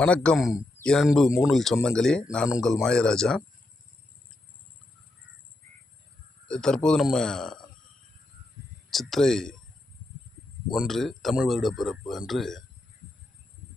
வணக்கம் என் அன்பு மூணில் சொந்தங்களே. நான் உங்கள் மாயராஜா. தற்போது நம்ம சித்திரை ஒன்று தமிழ் வருட பிறப்பு அன்று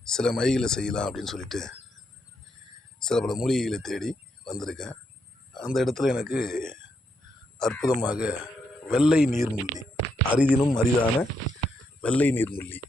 சில மைகளை செய்யலாம் அப்படின்னு சொல்லிட்டு சில பல மூலிகைகளை தேடி வந்திருக்கேன். அந்த இடத்துல எனக்கு அற்புதமாக வெள்ளை நீர்முள்ளி அரிதினும் அரிதான வெள்ளை நீர்முள்ளி.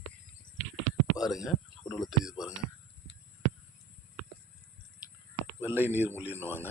பாருங்கள் ஃபோட்டோவில் தெரியுது பாருங்கள் வெள்ளை நீர்முள்ளின்னுவாங்க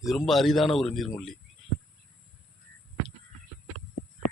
இது ரொம்ப அரிதான ஒரு நீர்முள்ளி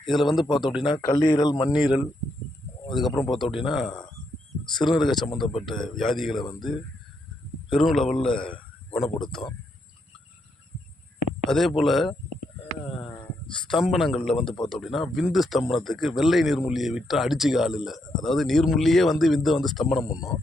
இதில் வந்து பார்த்தோம் அப்படின்னா கல்லீரல் மண்ணீரல் அதுக்கப்புறம் பார்த்தோம் அப்படின்னா சிறுநீரக சம்மந்தப்பட்ட வியாதிகளை வந்து பெரும் லெவலில் குணப்படுத்தும். அதே போல் ஸ்தம்பனங்களில் வந்து பார்த்தோம் அப்படின்னா விந்து ஸ்தம்பனத்துக்கு வெள்ளை நீர்முள்ளியை விட்டால் அடிச்சுக்க ஆள் இல்லை. அதாவது நீர்முள்ளியே வந்து விந்தை வந்து ஸ்தம்பனம் பண்ணும்.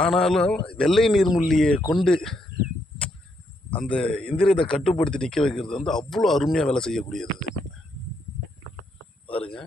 ஆனாலும் வெள்ளை நீர்முள்ளியை கொண்டு அந்த இந்திரியத்தை கட்டுப்படுத்தி நிற்க வைக்கிறது வந்து அவ்வளோ அருமையாக வேலை செய்யக்கூடியது அது. பாருங்க.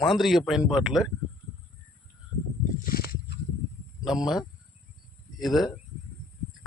மாந்திரிக பயன்பாட்டில் நம்ம இதை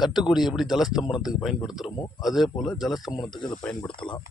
கட்டுக்கூடிய எப்படி ஜலஸ்தம்பனத்துக்கு பயன்படுத்துகிறோமோ அதே போல் ஜலஸ்தம்பனத்துக்கு இதை பயன்படுத்தலாம்.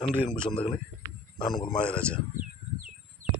நன்றி அன்பு சொந்தங்களே. நான் உங்கள் மாயராஜா.